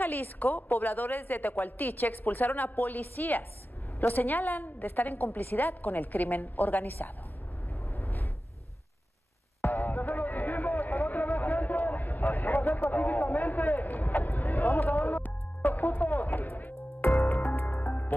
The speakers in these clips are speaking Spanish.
Jalisco, pobladores de Tecualtiche expulsaron a policías. Lo señalan de estar en complicidad con el crimen organizado.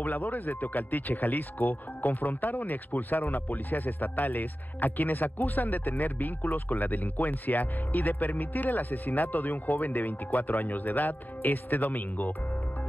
Pobladores de Teocaltiche, Jalisco, confrontaron y expulsaron a policías estatales a quienes acusan de tener vínculos con la delincuencia y de permitir el asesinato de un joven de 24 años de edad este domingo.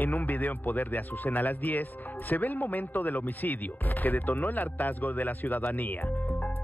En un video en poder de Azucena a las 10 se ve el momento del homicidio que detonó el hartazgo de la ciudadanía.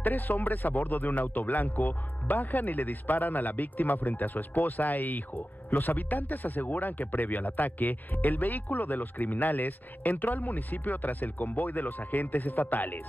Tres hombres a bordo de un auto blanco bajan y le disparan a la víctima frente a su esposa e hijo. Los habitantes aseguran que previo al ataque, el vehículo de los criminales entró al municipio tras el convoy de los agentes estatales.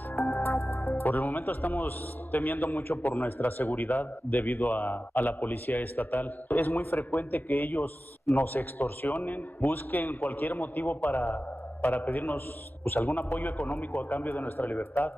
Por el momento estamos temiendo mucho por nuestra seguridad debido a, la policía estatal. Es muy frecuente que ellos nos extorsionen, busquen cualquier motivo para, para pedirnos pues, algún apoyo económico a cambio de nuestra libertad.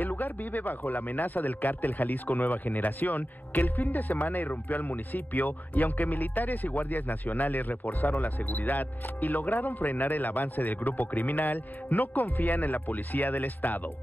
El lugar vive bajo la amenaza del cártel Jalisco Nueva Generación, que el fin de semana irrumpió al municipio y aunque militares y guardias nacionales reforzaron la seguridad y lograron frenar el avance del grupo criminal, no confían en la policía del estado.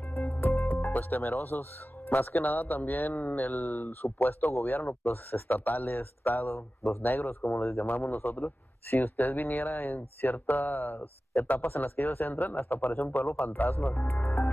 Pues temerosos, más que nada también el supuesto gobierno, los estatales, Estado, los negros como les llamamos nosotros. Si usted viniera en ciertas etapas en las que ellos entran, hasta parece un pueblo fantasma.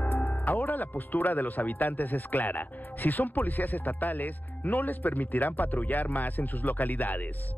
Ahora la postura de los habitantes es clara. Si son policías estatales, no les permitirán patrullar más en sus localidades.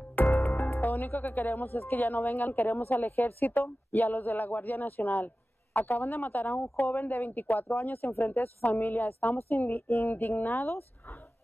Lo único que queremos es que ya no vengan, queremos al ejército y a los de la Guardia Nacional. Acaban de matar a un joven de 24 años en frente de su familia. Estamos indignados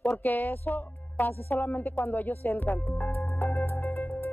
porque eso pasa solamente cuando ellos entran.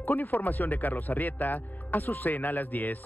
Con información de Carlos Arrieta, Azucena a las 10.